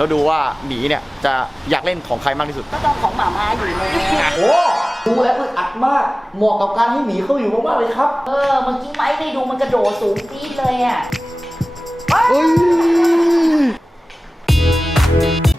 แล้วดูว่าหมีเนี่ยจะอยากเล่นของใครมากที่สุด ก็ต้องของหมาม้าอยู่เลยโอ้ดูแล้วอึดอัดมากเหมาะกับการให้หมีเข้าอยู่มากๆเลยครับ เออเมื่อกี้ไม้ได้ดูมันกระโดดสูงปี๊ดเลยอะ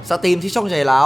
สตรีมที่ช่องใจเรา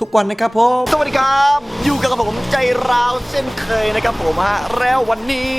ทุกวันนะครับผมสวัสดีครับ อยู่กับผมใจราวเช่นเคยนะครับผมฮะแล้ววันนี้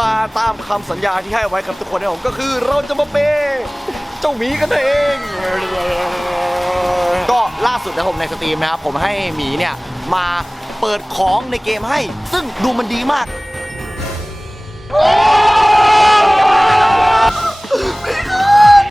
มาตามคำสัญญาที่ให้ไว้กับทุกคนนะผมก็คือเราจะมาเปย์เจ้าหมีกันเองก็ล่า สุดนะผมในสตรีมนะครับผมให้หมีเนี่ยมาเปิดของในเกมให้ ซึ่งดูมันดีมาก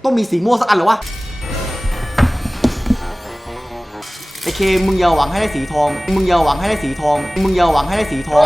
ต้องมีสีม่วงสักอันหรอวะไอเคมึงอย่าหวังให้ได้สีทอง มึงอย่าหวังให้ได้สีทอง มึงอย่าหวังให้ได้สีทอง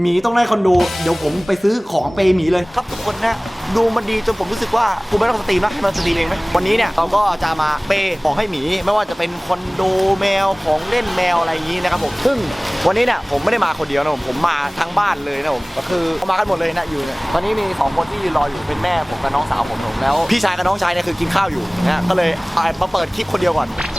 หมีต้องได้คอนโด เดี๋ยวผมไปซื้อของเปย์หมีเลย ครับทุกคนนะดูมันดีจนผมรู้สึกว่ากูไม่ต้องสตรีมนะให้มันสตรีมเองไหมวันนี้เนี่ยเราก็จะมาเปย์ของให้หมีไม่ว่าจะเป็นคอนโดแมวของเล่นแมวอะไรอย่างนี้นะครับผมซึ่งวันนี้เนี่ยผมไม่ได้มาคนเดียวนะผมผมมาทั้งบ้านเลยนะผมก็คือเอามากันหมดเลยนะอยู่เนี่ยตอนนี้มีสองคนที่ยืนรออยู่เป็นแม่ผมกับน้องสาวผมผมแล้ว พี่ชายกับน้องชายเนี่ยคือกินข้าวอยู่นะก็เลยเอามาเปิดคลิปคนเดียวก่อน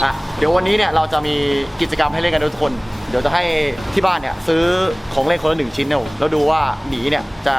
อะเดี๋ยววันนี้เนี่ยเราจะมีกิจกรรมให้เล่นกันด้วยทุกคน เดี๋ยวจะให้ที่บ้านเนี่ยซื้อของเล่นคนละหนึ่งชิ้นเนี่ยผมแล้วดูว่าหมีเนี่ยจะ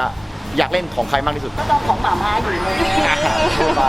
อยากเล่นของใครมากที่สุด ก็ต้องของหมาม้าอยู่เลยไป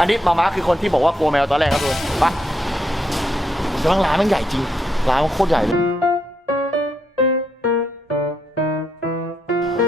อันนี้มาม่าคือคนที่บอกว่ากลัวแมวตอนแรกครับทุกคนไปกำลังร้านมันใหญ่จริง ร้านมันโคตรใหญ่เลย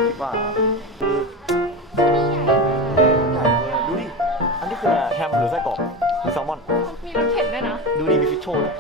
คิดว่าใหญ่เลยดูดิ อันนี้คืออะไรแฮมหรือไส้กรอกหรือแซลมอน มีรถเข็นด้วยนะ ดูดิ มีฟิชโชด้วย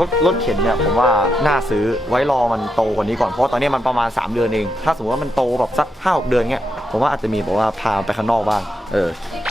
รถรถเข็นเนี่ยผมว่าน่าซื้อไว้รอมันโตกว่านี้ก่อนเพราะว่าตอนนี้มันประมาณ 3 เดือนเอง ถ้าสมมติว่ามันโตแบบสักห้าหกเดือนเงี้ยผมว่าอาจจะมีแบบว่าพาไปข้างนอกบ้างเออ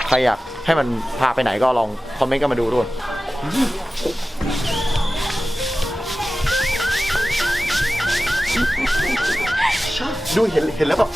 ใครอยากให้มันพาไปไหนก็ลองคอมเมนต์กันมาดูด้วยดูเห็นเห็นแล้วแบบ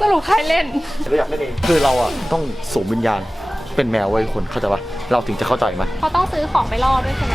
สรุปใครเล่น เห็นแล้วอยากเล่นเองคือเราอะต้องสวมวิญญาณเป็นแมวไว้ยคนเข้าใจปะ เราถึงจะเข้าใจไหมเขาต้องซื้อของไปล่อด้วยใช่ไหม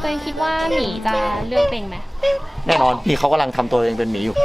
ตัวเองคิดว่าหมีจะเลือกเองไหมแน่นอนพี่เขากำลังทำตัวเองเป็นหมีอยู่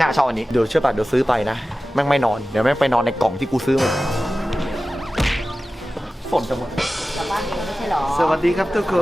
น่าชอบอันนี้เดี๋ยวเชื่อป่ะเดี๋ยวซื้อไปนะแม่งไม่นอนเดี๋ยวแม่งไปนอนในกล่องที่กูซื้อมาฝนจะหมดกลับบ้านเองไม่ใช่หรอสวัสดีครับทุกค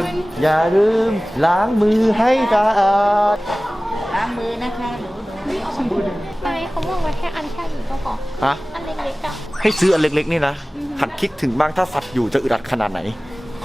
น อย่าลืมล้างมือให้สะอาดล้างมือนะคะหนูหนูทำไม เขามองไว้แค่อันแค่นี้ก็พอฮะอันเล็กๆอะให้ซื้ออันเล็กๆนี่นะหัดคิดถึงบ้างถ้าสัตว์อยู่จะอึดอัดขนาดไหน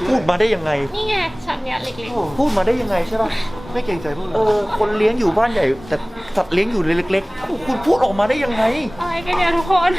พูดมาได้ยังไง นี่ไงชั้นเนี้ยเล็กพูดมาได้ยังไงใช่ป่ะไม่เกรงใจพวกเอเราอคนเลี้ยงอยู่บ้านใหญ่ แต่สัตว์เลี้ยงอยู่เล็กๆคุณพูดออกมาได้ยังไง ๆอะไรกันเนี่ยทุกคน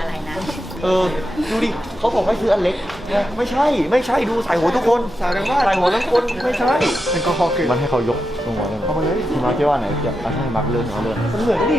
อะไรนะ เออดูดิเขาบอกให้ซื้ออันเล็กนะไม่ใช่ไม่ใช่ดูใส่หัวทุกคนสาวดังว่าใส่หัวทั้งคนไม่ใช่เป็นกอฮอล์เกินมันให้เขายกลงมาได้ไหมเอามาเลยมาคิดว่าไหนเกี่ยวอะใช่มาร์คเลื่อนเขาเลื่อนมันเหมือนดิ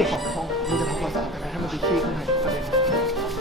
มันจะทำความสะอาดกันให้มันไปขี้ข้างในประเด็น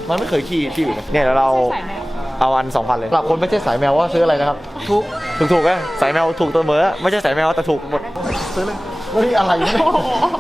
มันไม่เคยขี้ที่อื่นเลยเนี่ยเดี๋ยวเราใส่แมวเอาอันสองพันเลยสำหรับคนไม่ใช่สายแมวว่าซื้ออะไรนะครับ ทุกถูกถูกๆอะสายแมวถูกตัวเหมอไม่ใช่สายแมวแต่ถูกหมด ซื้อเลยนี่อะไรเนี่ย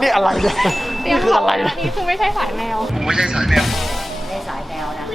นี่อะไรเนี่ยเตรียนี่มคือของอะไรนะเนี่ยนี่คือไม่ใช่สายแมวไม่ได้สายแมวนะ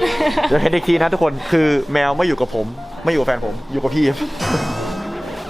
เดี๋ยวให้ได้ทีนะทุกคนคือแมวไม่อยู่กับผม ไม่อยู่กับแฟนผมอยู่กับพี่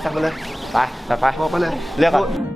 สั่งไปเลยไปจัดไป บอกไปเลย เลือกก่อนเขา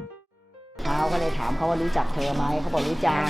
ก็เลยถามเขาว่ารู้จักเธอไหมเขาบอกรู้จัก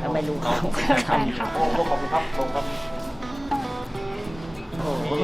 แล้วไม่รู้เขาแฟนคลับขอบคุณครับขอบคุณครับ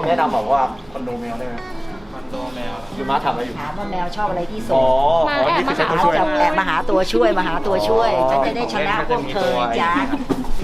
แนะนำบอกว่าคอนโดแมวได้ไหมคอนโดแมวอยู่มาทำอะไรอยู่ถามว่าแมวชอบอะไรที่สุดออ๋อนี่คือใช้ตัวช่วยแอบมาหาตัวช่วยมาหาตัวช่วยฉันจะได้ชนะพวกเธอจ้า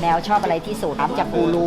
แมวชอบอะไรที่สุดถามจากกูรู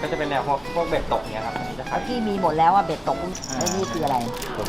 ก็จะเป็นแนวพวกพวกเบ็ดตกเนี้ยครับอันนี้จะที่มีหมดแล้วว่าเบ็ดตกไอ้นี่คืออะไร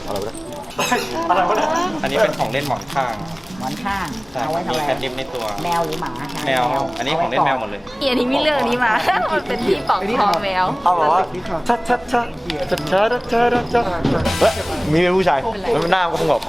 อะไรวะอะไรวะอันนี้เป็นของเล่นหมอนข้าง อนข้างเอาไว้ทำมีอะไรแคทลิปในตัว แมวหรือหมาคะแมวอันนี้ของเล่นแมวหมดเลย เอียนี่ไม่เลืองนี้มาเป็นที่ปอกคอแมว เอาเหรอชัดชัดชัดชัดชัดชัดชัดมีเป็นผู้ชาย แล้วหน้าก็คงแบบ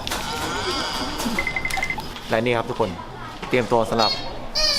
และนี่ครับทุกคน เตรียมตัวสำหรับ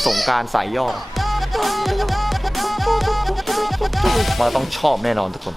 สงการสายย่อมาต้องชอบแน่นอนทุกคน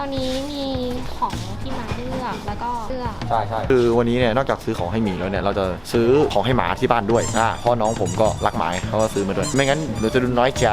ตอนนี้มีของที่มาเลือกแล้วก็เสื้อใช่ใช่คือวันนี้เนี่ยนอกจากซื้อของให้หมีแล้วเนี่ยเราจะซื้อของให้หมาที่บ้านด้วยอ่าพ่อน้องผมก็รักหมาเขาก็ซื้อมาด้วย ไม่งั้นเดี๋ยวจะดูน้อยใจ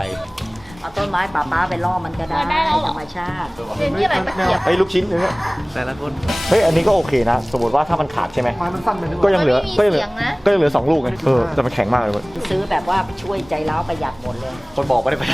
เอาต้นไม้ป่าป้าไปล่อมันก็ได้ได้แล้วเหรอ ธรรมชาติ เดี๋ยวนี้อะไรตะเกียบไอ้ยลูกชิ้นเนี่ยแต่ละคนเฮ้ยอันนี้ก็โอเคนะ สมมติว่าถ้ามันขาดใช่ไหม ไม้มันสั้นไปด้วยก็ยังเหลือก็ไม่ยังเหมีลือเสียงนะก็ยังเหลือสองลูกไงเออแต่มันแข็งมากเลยเว้ยซื้อแบบว่าช่วยใจเล้าประหยัดหมดเลย คนบอกไม่ได้ไป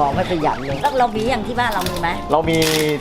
บอกไม่ประหยัดเลยแล้วเรามีอย่างที่บ้านเรามีไหมเรามี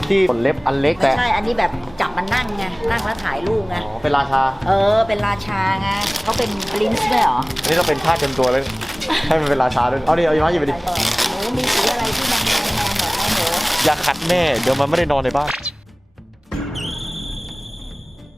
ที่ขนเล็บอันเล็กไม่แต่ใช่ อันนี้แบบจับมันนั่งไง นั่งแล้วถ่ายรูปไง อ๋อเป็นราชา เออ เป็นราชาไงเขาเป็นปรินซ์ด้วยเหรออันนี้เราเป็นท่าเต็มตัวเลย ให้มันเป็นราชาด้วย เอาดิเอาอย่างน้อยหยิบไปดิเออหนู มีสีอะไรที่มันแพงๆเหรอไอ้หนูอย่าขัดแม่ เดี๋ยวมันไม่ได้นอนในบ้าน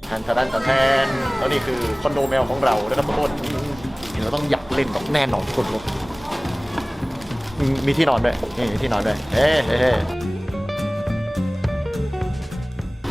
แทนแทนแทนแล้วนี่คือคอนโดแมวของเรานะครับทุกคนเราต้องอยากเล่นแบบแน่นอนทุกคนลูกมีมีที่นอนด้วยนี่มีที่นอนด้วยเฮ้เฮ้เฮ้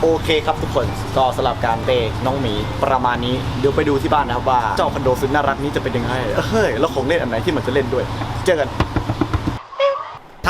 โอเคครับทุกคนก็สำหรับการเตะน้องหมีประมาณนี้เดี๋ยวไปดูที่บ้านนะครับว่าเจ้าคอนโดสุดน่ารักนี้จะเป็นยังไงเฮ้ยแล้วของเล่นอันไหนที่มันจะเล่นด้วย เจอกัน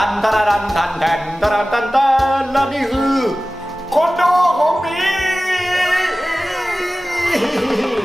ทันตะรันทันแทนตะรันตันตันและนี่คือคอนโดของหมี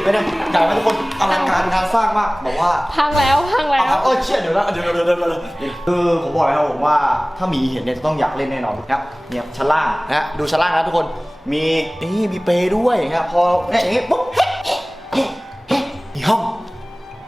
เป็นไงใหญ่ไหมทุกคนอลังการงานสร้างมากบอกว่า พังแล้วพังแล้วเอาครับเออเชี่ยเดี๋ยวนะเดี๋ยวเดี๋ยวเดี๋ยวเดี๋ยวคือผมบอกแล้วผมว่าถ้าหมีเห็นเนี่ยจะต้องอยากเล่นแน่นอนครับเนี่ยชั้นล่างนะฮะดูชั้นล่างนะทุกคนมีนี่มีเปรย์ด้วยครับพอเนี่ยอย่างงี้ปุ๊บเฮ้เฮ้เฮ้เฮ้มีห้อง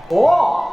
โอ้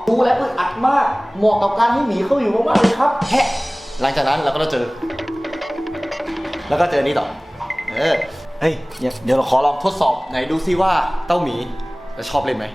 ดูแล้วอึดอัดมากเหมาะกับการให้หมีเข้าอยู่มากๆเลยครับแฮะ หลังจากนั้นเราก็ต้องเจอ แล้วก็เจอนี่ต่อ เออ เฮ้ยเดี๋ยวเดี๋ยวเราขอลองทดสอบไหนดูซิว่าเต้าหมีจะชอบเล่นไหม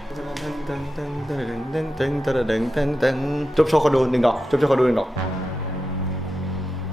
จุ๊บโชว์เขาดูหนึ่งดอกจุ๊บโชว์เขาดูหนึ่งดอก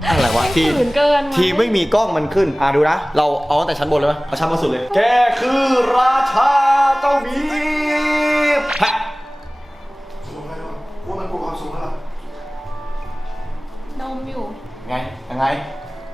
อะไรวะที่ฝืนเกินทีไม่มีกล้องมันขึ้น อะดูนะ เราเอาตั้งแต่ชั้นบนเลยไหมเอาชั้นบนสุดเลย แกคือราชาเจ้าหมี อยู่ไงยังไง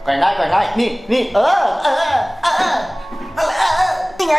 แกว่งได้แกว่งได้นี่นี่เออเออเออเออเออเออนี่ไง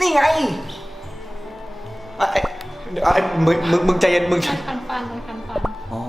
นี่ไงไอ้ไอ้ไอ้มึงมึงมึงใจเย็นมึงฟันฟันเลยฟันฟัน อ๋อ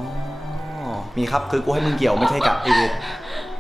มีครับคือกูให้มึงเกี่ยวไม่ใช่กับไอ้เวร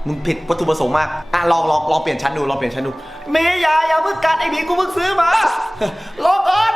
มึงผิดวัตถุประสงค์มาก อะลองลองลองเปลี่ยนชั้นดูลองเปลี่ยนชั้นดูเมย์อย่าอย่าเพิ่งกัดไอ้หมีกูเพิ่งซื้อมา ลองก่อน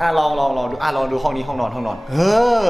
อะลองลองลองดูอะลองดูห้องนี้ห้องนอนห้องนอน เออ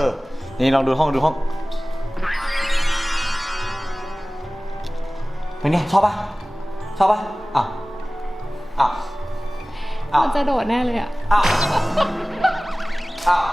นี่ลองดูห้องดูห้อง เป็นไงชอบปะชอบปะอะอะอะมันจะโดดแน่เลยอะอ้าวอ้าว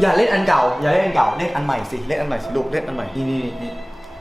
อย่าเล่นอันเก่า อย่าเล่นอันเก่าเล่นอันใหม่สิเล่นอันใหม่สิลูกเล่นอันใหม่นี่นี่นี่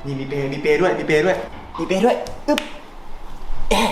นี่มีเปย์มีเปย์ด้วยมีเปย์ด้วยมีเปย์ด้วยอึ๊บแอะ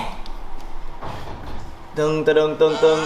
ตึงตึงตึงตึง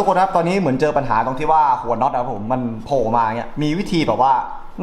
ทุกคนครับตอนนี้เหมือนเจอปัญหาตรงที่ว่าหัวน็อตนะครับผมมันโผล่มาเงี้ยมีวิธีแบบว่า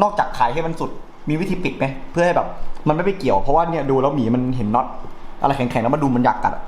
นอกจากขายให้มันสุดมีวิธีปิดไหมเพื่อให้แบบ มันไม่ไปเกี่ยวเพราะว่าเนี่ยดูแล้วหมีมันเห็นน็อตอะไรแข็งๆแล้วมันดูมันอยากกัดอะ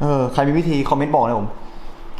เออใครมีวิธีคอมเมนต์บอกเลยผม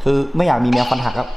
คือไม่อยากมีแมวฟันหักครับ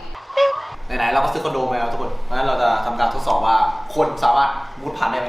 ไหนๆเราก็ซื้อคอนโดมาแล้วทุกคนเพราะฉะนั้นเราจะทำการทดสอบว่าคนสามารถมุดผ่านได้ไหม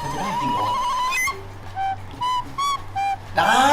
มันจะได้จริงเหรอ ได้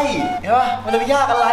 เห็นปะมันจะไม่ยากอะไร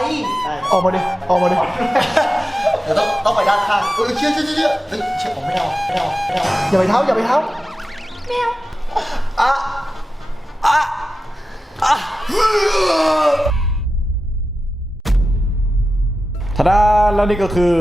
ออกมาดิออกมาดิเดี๋ยวต้องต้องไปด้านข้างเออเชื่อเชื่อเชื่อเชื่อเฮ้ยเชื่อผมไม่ได้หรอกไม่ได้หรอกไม่ได้หรอกอย่าไปเท้าอย่าไปเท้าแมวอะอะอะทาดาแล้วนี่ก็คือ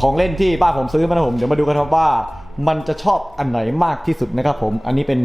ของเล่นที่ป้าผมซื้อมานะผม เดี๋ยวมาดูกันครับว่า มันจะชอบอันไหนมากที่สุดนะครับผม อันนี้เป็น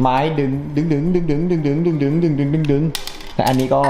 ไม้ดึงดึงดึงดึงดึงดึงดึงดึงดึงดึงดึงดึงดึง แต่อันนี้ก็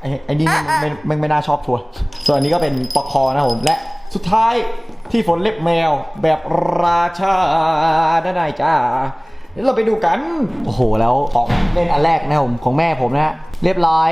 ไอ้ไอ้นี่ไม่ไม่ไม่ไม่น่าชอบทัวร์ส่วนอันนี้ก็เป็นปลอกคอนะครับผมและสุดท้ายที่ฝนเล็บแมวแบบราชาด้านในจ้าเดี๋ยวเราไปดูกัน โอ้โห แล้วของเล่นอันแรกนะครับผมของแม่ผมนะฮะเรียบร้อย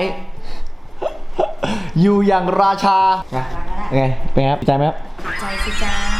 อยู่อย่างราชานะเป็นไงเป็นไงครับดีใจไหมครับ ใจสิจ้าแหม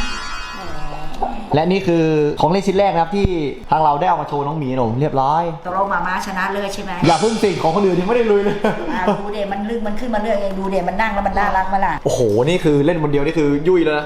และนี่คือของเล่นชิ้นแรกนะครับที่ทางเราได้เอามาโชว์น้องหมีนะผมเรียบร้อย ตกลงมาม้าชนะเลิศใช่ไหมอย่าเพิ่งสิของคนอื่นยังไม่ได้ลุยเลย อ่าดูเดมันลึกมันขึ้นมาเรื่อยเองดูเดมันนั่งแล้วมันน่ารักมาล่ะโอ้โห นี่คือเล่นวันเดียวนี่คือยุ่ยแล้วนะ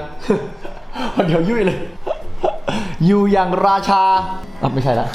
วันเดียวยุ่ยเลย อยู่อย่างราชาอะไม่ใช่ละ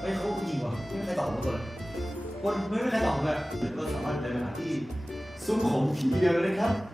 เฮ้ยเขาจริงวะไม่มีใครตอบผมเลยคนไม่มีใครตอบเลยก็สามารถเดินมาที่ซุ้มของผีเดียวเลยนะครับโอ้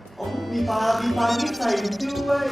มีปลามีปลาที่ใส่ด้วย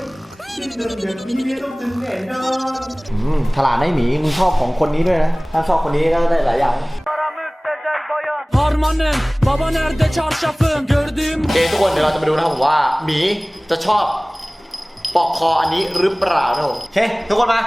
อืมฉลาดไอ้หมีมึงชอบของคนนี้ด้วยนะ ถ้าชอบคนนี้ก็ได้หลายอย่าง Harmanım baba nerede çarşafım gördüğüm โอเคทุกคนเดี๋ยวเราจะมาดูนะครับผมว่าหมีจะชอบปอกคออันนี้หรือเปล่านะครับผมโอเคทุกคนมา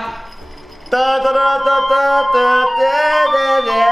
เตอเตอเตอเตอเตอเตอเตอเตอเตอ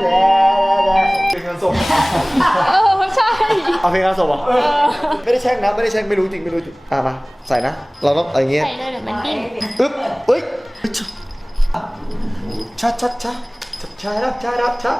เตอเป็นงานศพเออใช่ เอาเพลงงานศพเหรอไม่ได้แช่งนะไม่ได้แช่งไม่รู้จริงไม่รู้จริงอะมาใส่นะเราต้องอะไรเงี้ยใส่เลยเดี๋ยวมันดิ้นอึ๊บเอ้ยชัดชัดชัดชัดชัดชัดชัดชัด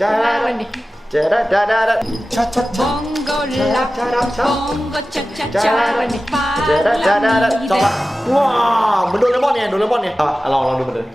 ชัดหน้ามันดิชัดชัดชัดชัดชัดชัดชัด Bongo ชัดชัดชัด bongo cha cha จ้า cha จ้าจ้าจ้าจ้าจ้าจบละว้าวเหมันโดนเลมอนเนี่ยโดนเลมอนเนี่ยเอาอะลองลองดูมันเลย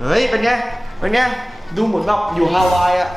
เฮ้ยเป็นไงเป็นไงดูเหมือนแบบอยู่ฮาวายอะ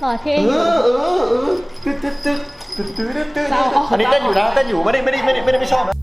หล่อเท่เออเออเออตึ๊ดตึ๊ดตึ๊ดตึ๊ดตึ๊ดตึ๊ดตึ๊ดเศร้าออกอันนี้เต้นอยู่นะเต้นอยู่ไม่ได้ไม่ได้ไม่ได้ไม่ได้ไม่ชอบนะ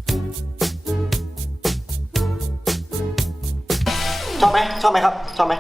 ชอบไหมชอบไหมครับชอบไหม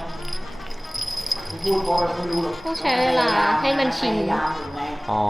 ต้องใช้เวลาให้มันชินยามอยู่ไงอ๋อ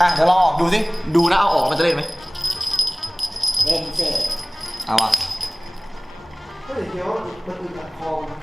อะเดี๋ยวลองออกดูสิดูนะเอาออกมันจะเล่นไหมเล่นเสร็จเอาวะ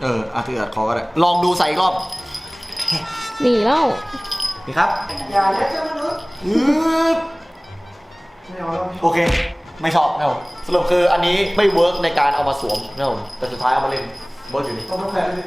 เอออาถืออัดคอก็ได้ลองดูใส่อีกรอบ หนีแล้ว นี่ครับ อย่าแล้วจะมนุษย์โอเค ไม่ชอบนะผมสรุปคืออันนี้ไม่เวิร์กในการเอามาสวมนะผมแต่สุดท้ายเอามาเล่นเวิร์กอยู่นี่ต้องแพ้เลย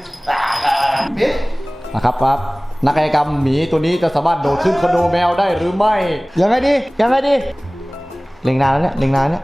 นะครับครับ นักกายกรรมหมีตัวนี้จะสามารถโดดขึ้นคอนโดแมวได้หรือไม่ ยังไงดี ยังไงดี เล็งนานแล้วเนี่ย เล็งนานเนี่ย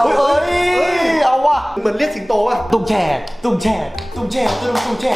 เอาเอ้ยเอาว่ะเหมือนเรียกสิงโตว่ะตุ้งแช่ตุ้งแช่ตุ้งแช่ตุ้งตุ้งแช่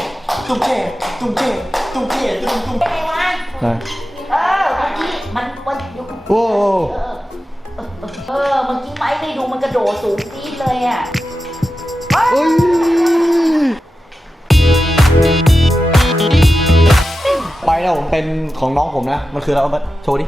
ตุ้งแช่ตุ้งแช่ตุ้งแช่ตุ้งตุ้งเป็นไงวะไหนเออเมื่อกี้มันมันอยู่โอ้โหเออเออเมื่อกี้ไม้ไม่ดูมันกระโดดสูงปี๊ดเลยอะเอ้ยไปนะผมเป็นของน้องผมนะ มันคืออะไรวะมาโชว์ดิ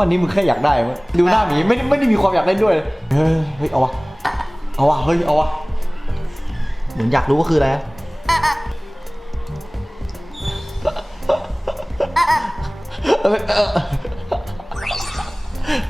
วันนี้มึงแค่อยากได้มั้ยดูหน้าหมีไม่ไม่ได้มีความอยากได้ด้วยเฮ้ยเฮ้ยเอาวะเอาวะเฮ้ยเอาวะเหมือนอยากรู้ว่าคืออะไร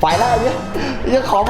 ไปแล้วเนี่ยไอ้เนี่ยของ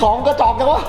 ของกระจอกจังวะ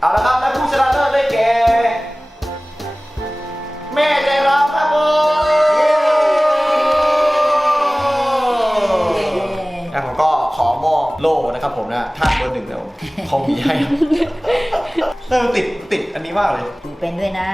เอาละครับและผู้ชนะเลิศได้แก่แม่ใจเราครับผม ท่าเบอร์หนึ่งแล้วของหมีให้ครับเออติดติดอันนี้มากเลย อยู่เป็นด้วยนะ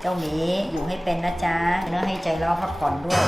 เจ้าหมีอยู่ให้เป็นนะจ๊ะเนื้อให้ใจเราพักผ่อนด้วย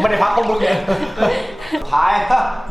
ไม่ได้พักของมึงไงท้าย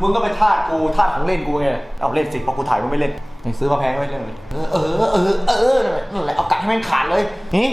มึงก็เป็นทาสกูทาสของเล่นกูไงเอาเล่นสิเพราะกูถ่ายมึงไม่เล่นยังซื้อมาแพงก็ไม่เล่นเลย เออเออเออเออนั่นแหละเอากัดให้แม่งขาดเลยนี่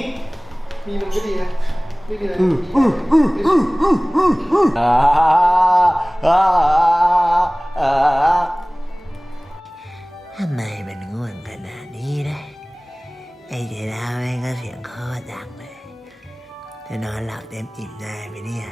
มีมึงก็ดีนะไม่ดีเลยอืออืออืออืออืออืออืออ่าอ่าอ่า ทำไมมันง่วงขนาดนี้นะไอ้เจ้าดาวแม่งก็เสียงโคตรดังเลย จะนอนหลับเต็มอิ่มได้ไหมเนี่ย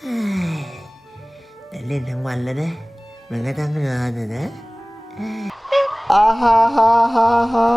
เฮ้ยแต่เล่นทั้งวันแล้วนะ มันก็ต้องนอนอะนะอ่าฮ่าฮ่าฮ่าฮ่า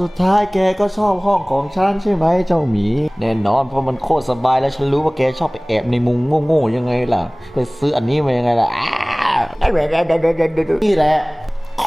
สุดท้ายแกก็ชอบห้องของฉันใช่ไหมเจ้าหมี แน่นอนเพราะมันโคตรสบายแล้วฉันรู้ว่าแกชอบไปแอบในมุมโง่ๆยังไงล่ะไปซื้ออันนี้มายังไงล่ะอ้านี่แหละ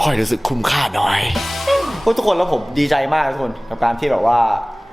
ค่อยรู้สึกคุ้มค่าหน่อยโอ้ยทุกคนแล้วผมดีใจมากทุกคนกับการที่แบบว่า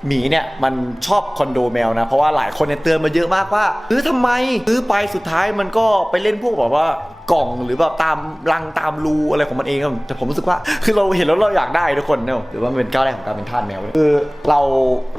หมีเนี่ยมันชอบคอนโดแมวนะ เพราะว่าหลายคนเนี่ยเตือนมาเยอะมากว่าซื้อทำไมซื้อไปสุดท้ายมันก็ไปเล่นพวกแบบว่ากล่องหรือแบบตามรังตามรูอะไรของมันเองครับแต่ผมรู้สึกว่าคือเราเห็นแล้วเราอยากได้ทุกคนเนอะหรือว่ามันเป็นก้าวแรกของการเป็นทาสแมวเลยคือเรา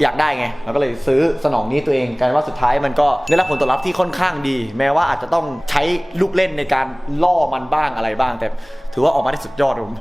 อยากได้ไงเราก็เลยซื้อสนองนี้ตัวเองกลายว่าสุดท้ายมันก็ได้รับผลตอบรับที่ค่อนข้างดี แม้ว่าอาจจะต้องใช้ลูกเล่นในการล่อมันบ้างอะไรบ้าง แต่ถือว่าออกมาได้สุดยอดครับผม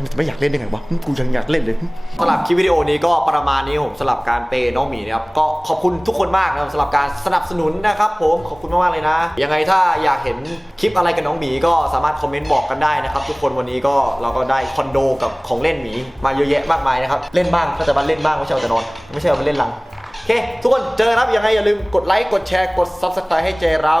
มันจะไม่อยากเล่นได้ไงวะกูยังอยากเล่นเลย สำหรับคลิปวิดีโอนี้ก็ประมาณนี้ผมสำหรับการเปย์น้องหมีนะครับก็ขอบคุณทุกคนมากนะครับสำหรับการสนับสนุนนะครับผมขอบคุณมากๆเลยนะ ยังไงถ้าอยากเห็นคลิปอะไรกับน้องหมีก็สามารถคอมเมนต์บอกกันได้นะครับทุกคนวันนี้ก็เราก็ได้คอนโดกับของเล่นหมีมาเยอะแยะมากมายนะครับเล่นบ้างก็จะมาเล่นบ้างไม่ใช่เอาแต่นอน ไม่ใช่เอามาเล่นหลังโอเค ทุกคนเจอกันครับยังไงอย่าลืมกดไลค์กดแชร์กด subscribe ให้เจร้าว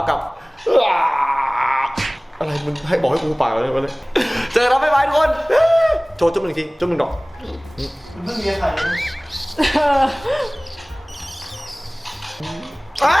กับ อะไรมึงให้บอกให้กูปากอะไรมาเลย เจอกันครับบ๊ายบายทุกคน โชว์จุ๊บหนึ่งทีจุ๊บหนึ่งดอก มันเพิ่งเรียนใครอ้าว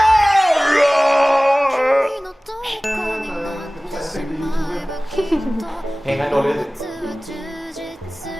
เพลงนั้นโดนเลย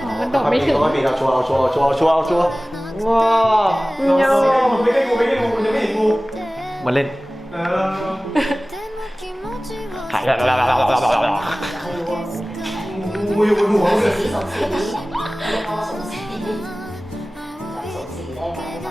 อ๋อมันโดดไม่ถึงไม่มีเราชัวร์เอาชัวร์เอาชัวร์เอาชัวร์เอาชัวร์ว้าวมันไม่ได้กูไม่ได้กูมันจะไม่เห็นกูมันเล่นหายแล้วกู อยู่บนหัวเลยสีสมศรีเรียกว่าสมศรีสมศรีได้ไหม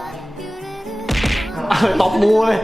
ตบมูเลย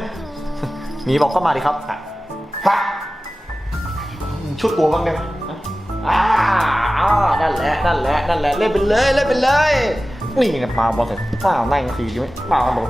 หมีบอกเข้ามาดิครับฮะชุดตัวบ้างได้ไหมอ่าอ่านั่นแหละนั่นแหละนั่นแหละเล่นไปเลยเล่นไปเลยนี่ไงปลาบอลเสร็จปลาแม่งสีดีไหมปลาบอล